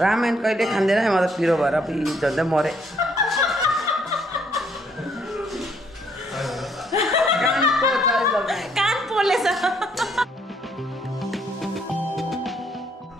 रामायण कहिले खाँदैन है? म त पिरो भएर मरे।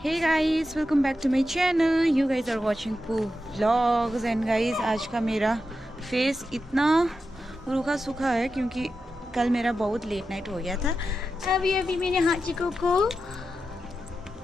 Hey guys welcome back to my channel you guys are watching Pu vlogs and guys आज का मेरा फेस इतना रूखा सूखा है क्योंकि कल मेरा बहुत लेट नाइट हो गया था। अभी अभी मैंने हाथी को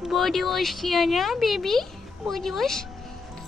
बॉडी वॉश किया ना बेबी बॉडी वॉश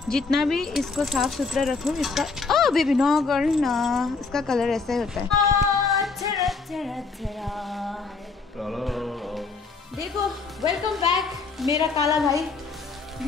जितना भी इसको साफ़ सुथरा रखो, इसका ओ बेबी ना कर ना इसका कलर ऐसा ही होता है। देखो वेलकम बैक मेरा काला भाई।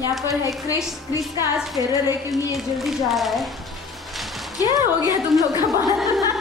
यहाँ पर है क्रिश क्रिश का आज फेरर है, क्योंकि ये जल्दी जा रहा है। क्या हो गया तुम लोग का बाल?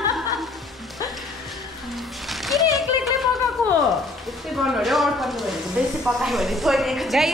Guys,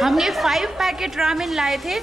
हमने फाइव पैकेट रामेन लाए थे।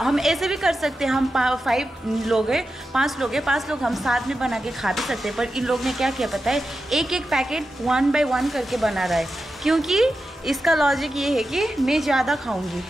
हम ऐसे भी कर सकते हैं हम फाइव लोग हैं पाँच लोग हैं पाँच लोग हम साथ में बना के खा भी सकते हैं पर इन लोग ने क्या किया पता है? एक एक पैकेट वन बाय वन करके बना रहा है। क्योंकि इसका लॉजिक ये है कि मैं ज़्यादा खाऊँगी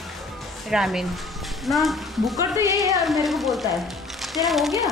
रामेन ना बुकर तो यही है और मेरे को बोलता है। तेरा हो गया?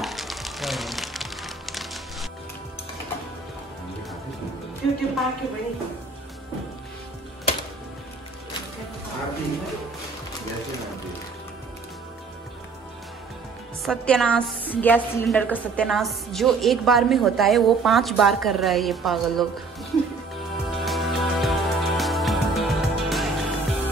सत्यानाश, गैस सिलेंडर का सत्यानाश, जो एक बार में होता है, वो पाँच बार कर रहा है ये पागल लोग।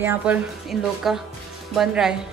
यहाँ पर इन लोग का बन रहा है।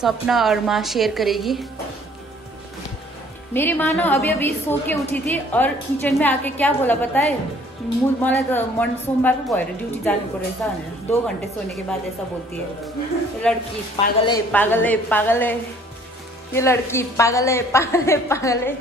सपना और माँ शेयर करेगी। मेरी माँ ना अभी अभी सो के उठी थी और किचन में आके क्या बोला पता है? मु- त मन सोमबार पो भएर ड्युटी जानुको रहेछ भनेर दो घन्टे सोने के बाद ऐसा बोलती है, लड़की, पागल है पागल है पागल है। ये लड़की, पागल है पागल है पागल है।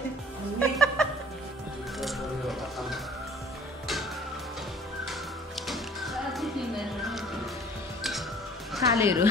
खालेहरू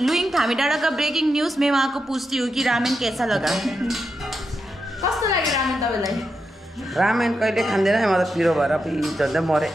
लुइङ थामी डाँडाका ब्रेकिङ न्युज मैं वहाँको पूछती हूँ कि रामेन कैसा लगा कस्तो लाग्यो रामेन तपाईँलाई रामायण कहिले खाँदैन है म त पिरो भएर झन्डै मरे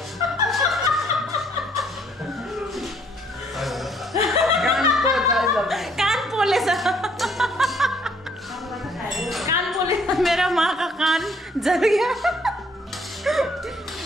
मेरा माँ का कान जल गया।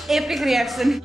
एपिक रिएक्शन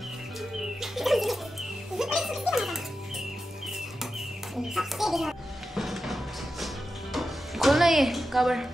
खोलना ये कवर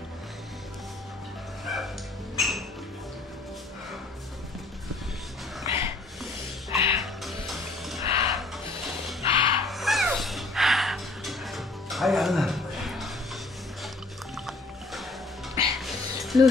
लु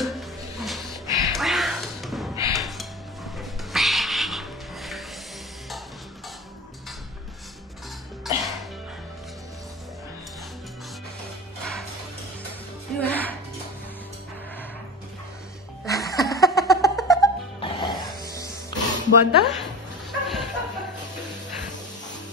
बंदा?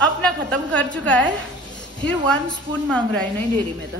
अपना खत्म कर चुका है फिर वन स्पून मांग रहा है नहीं डेरी में तो।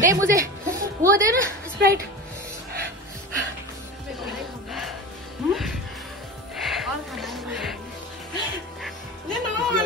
दे मुझे वो दे ना स्प्राइट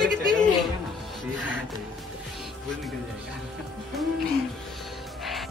अलिकति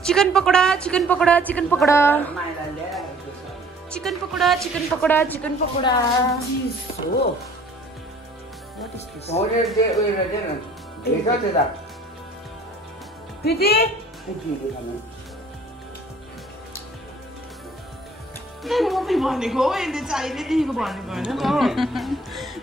chicken pakora chicken pakora chicken pakora chicken pakora chicken pakora chicken pakora हो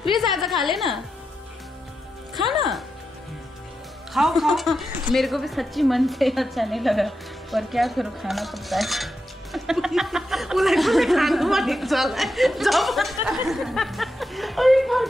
प्लिज आज खाले न खाना? खाऊ खाऊ मेरे को भी सच्ची मन से अच्छा नहीं लगा पर क्या करूँ खाना पड़ता है।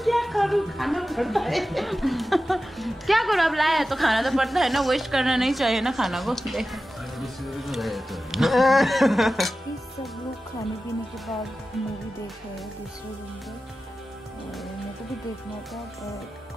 क्या करूँ पर्दा है। क्या करूँ अब लाया तो खाना तो पड़ता है ना वेस्ट करना नहीं चाहिए ना खाना को। देख। सब लोग खाने पीने के बाद मूवी देख रहे हैं दूसरे रूम पे। और मेरे को भी देखना था पर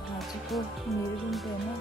हाजी को मेरे रूम पे है ना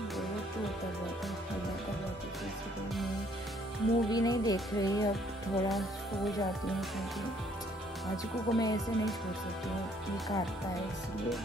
बहुत वो कर रहा था हल्ला कर रहा था तो इसलिए मैं मूवी नहीं देख रही अब थोड़ा सो जाती हूँ क्योंकि हाजी को, को मैं ऐसे नहीं छोड़ सकती हूँ ये काटता है इसलिए।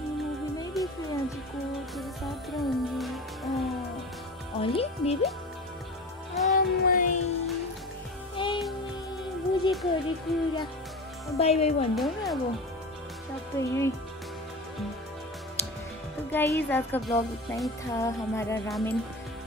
मूवी नहीं देख रही हाजी को तेरे साथ रहूँगी। ओली बेबी बुझेको अरे कुरा बाई बाई भनिदेऊ न अब। सबै यहीँ। तो गाइज़ आज का ब्लॉग इतना ही था। हमारा रामेन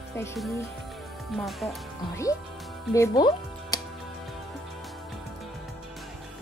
स्पेशली माँ अरे? बेबो?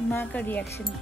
माँ का रिएक्शन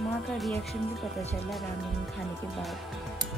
माँ का रिएक्शन भी पता चला रामेन खाने के बाद।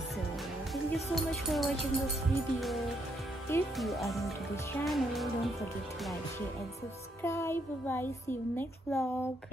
So, thank you so much for watching this video. If you are new to this channel, don't forget to like, share and subscribe. Bye bye. See you next vlog.